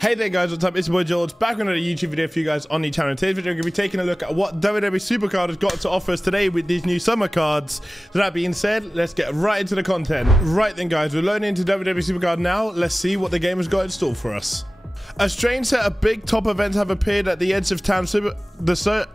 Hey there guys, what's up? It's your boy George, back with another YouTube video for you guys on the channel. Today's video, I'm going to be taking a look at what WWE Supercard has got to offer us today with these new summer cards. So that being said, let's get right into the content. Right then guys, we're loading into WWE Supercard now. Let's see what the game has got in store for us. A strange set of big top events have appeared at the edge of town. Super the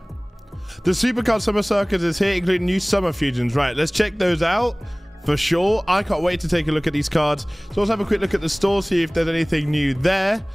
the Supercard Summer Circus is here, including new summer fusions. Right, let's check those out for sure. I can't wait to take a look at these cards. So let's have a quick look at the store, see if there's anything new there.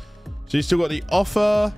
So you still got the offer.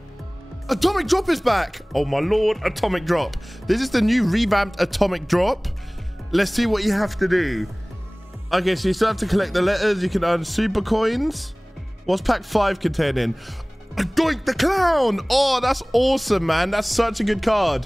Atomic Drop is back. Oh my lord, Atomic Drop. This is the new revamped Atomic Drop. Let's see what you have to do. Okay, so you still have to collect the letters. You can earn super coins. What's pack five containing? A doink the Clown. Oh, that's awesome, man. That's such a good card.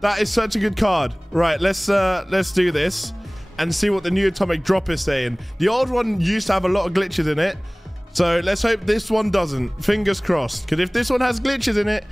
That is such a good card. Right, let's uh let's do this and see what the new Atomic Drop is saying. The old one used to have a lot of glitches in it. So let's hope this one doesn't. Fingers crossed. Because if this one has glitches in it,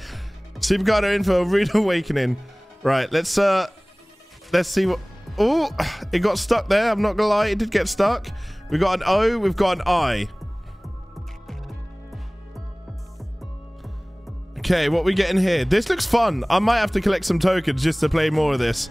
Supercard are in for a rude awakening. Right, let's uh let's see what Oh, it got stuck there. I'm not gonna lie, it did get stuck. We got an O, we've got an I. Okay, what we getting here? This looks fun. I might have to collect some tokens just to play more of this.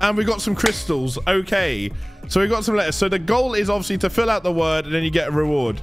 And we got some crystals. Okay. So we got some letters. So the goal is obviously to fill out the word and then you get a reward.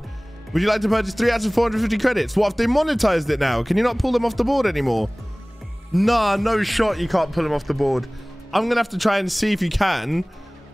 Would you like to purchase three out of 450 credits? What if they monetized it now? Can you not pull them off the board anymore? Nah, no shot. You can't pull them off the board. I'm going to have to try and see if you can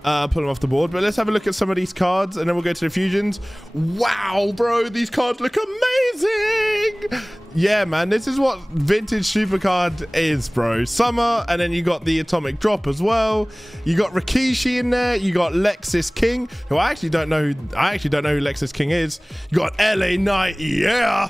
uh, pull them off the board. But let's have a look at some of these cards and then we'll go to the fusions. Wow, bro. These cards look amazing. Yeah, man. This is what vintage supercard is, bro. Summer and then you got the atomic drop as well. You got Rikishi in there. You got Lexis King, who I actually don't know. Who, I actually don't know who Lexis King is. You got LA Knight. Yeah.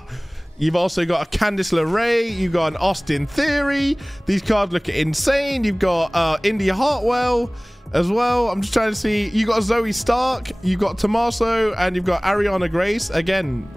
You've also got a Candice LeRae. You've got an Austin Theory. These cards look insane. You've got uh, India Hartwell as well. I'm just trying to see. You got Zoey Stark, You've got Tommaso, and you've got Arianna Grace. Again,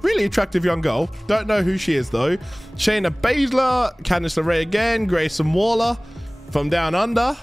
really attractive young girl. Don't know who she is though. Shayna Baszler, Candice LeRae again, Grayson Waller from Down Under.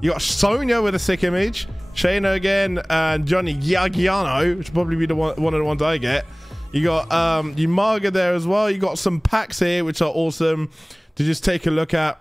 You got Sonya with a sick image. Shayna again, and Johnny Gargano, which will probably be the one, one of the ones I get. You got um Umaga there as well. You got some packs here, which are awesome to just take a look at.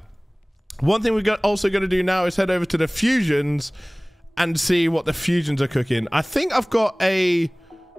One thing we're also going to do now is head over to the fusions and see what the fusions are cooking. I think I've got a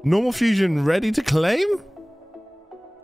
normal fusion ready to claim.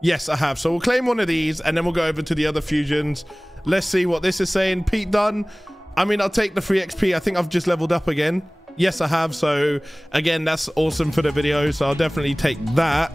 Yes, I have. So we'll claim one of these and then we'll go over to the other fusions. Let's see what this is saying. Pete Dunne. I mean, I'll take the free XP. I think I've just leveled up again. Yes, I have. So again, that's awesome for the video. So I'll definitely take that.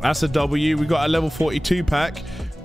That's a W. We got a level 42 pack.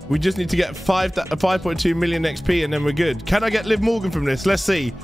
We just need to get 5 5.2 million XP and then we're good. Can I get Liv Morgan from this? Let's see.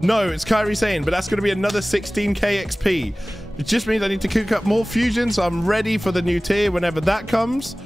No, it's Kairi Sane but that's going to be another 16k XP. It just means I need to cook up more fusions. So I'm ready for the new tier whenever that comes.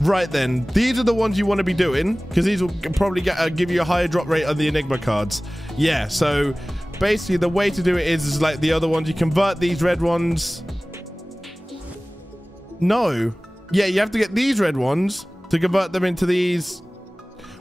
Right then, these are the ones you want to be doing because these will probably get, uh, give you a higher drop rate on the Enigma cards. Yeah, so basically the way to do it is, is like the other ones. You convert these red ones. No. Yeah, you have to get these red ones to convert them into these.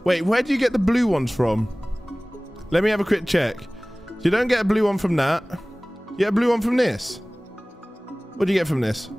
Wait, where do you get the blue ones from? Let me have a quick check. You don't get a blue one from that. You get a blue one from this. What do you get from this?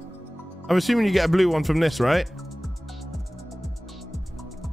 I'm assuming you get a blue one from this, right?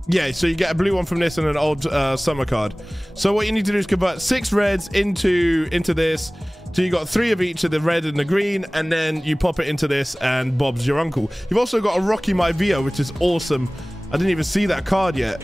Yeah, so you get a blue one from this and an old uh, summer card. So what you need to do is convert six reds into into this. So you got three of each of the red and the green, and then you pop it into this, and Bob's your uncle. You've also got a Rocky Maivia, which is awesome. I didn't even see that card yet.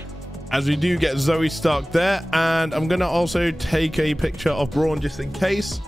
As we do get Zoey Stark there, and I'm gonna also take a picture of Braun just in case.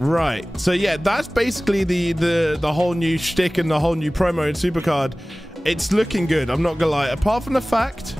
Right. So yeah, that's basically the the the whole new shtick and the whole new promo in Supercard. It's looking good. I'm not gonna lie. Apart from the fact,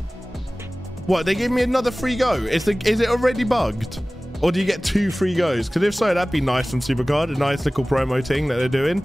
what they gave me another free go. Is the is it already bugged? Or do you get two free goes? Because if so, that'd be nice from Supercard. A nice little promo thing that they're doing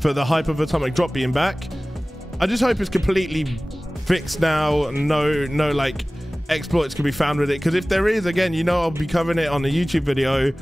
for the hype of Atomic Drop being back. I just hope it's completely fixed now. No, no, like exploits can be found with it. Because if there is, again, you know, I'll be covering it on the YouTube video.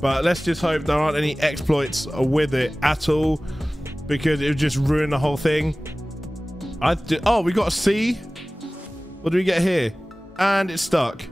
But let's just hope there aren't any exploits with it at all. Because it would just ruin the whole thing. I do, oh, we got a C. What do we get here? And it's stuck.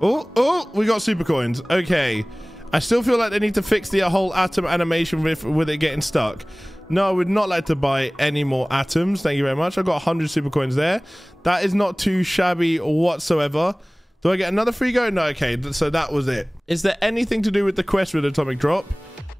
Oh, oh, we got super coins. Okay. I still feel like they need to fix the whole atom animation with, with it getting stuck. No, I would not like to buy any more atoms. Thank you very much. I got 100 super coins there. That is not too shabby whatsoever. Do I get another free go? No, okay. So that was it. Is there anything to do with the quest with Atomic Drop?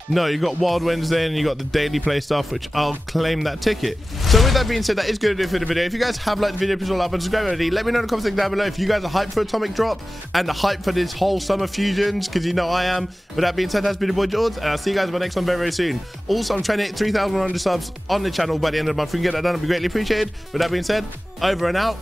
No, you got Wild Wednesday and you got the daily play stuff, which I'll claim that ticket. So with that being said, that is going to do it for the video. If you guys have liked the video, please like and subscribe already. Let me know in the comments down below if you guys are hyped for Atomic Drop and the hype for this whole summer fusions, because you know I am. With that being said, that's been the boy George, and I'll see you guys in my next one very, very soon. Also, I'm trying to hit 3,100 subs on the channel by the end of the month. If we can get that done, it'd be greatly appreciated. With that being said, over and out.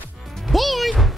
Bye!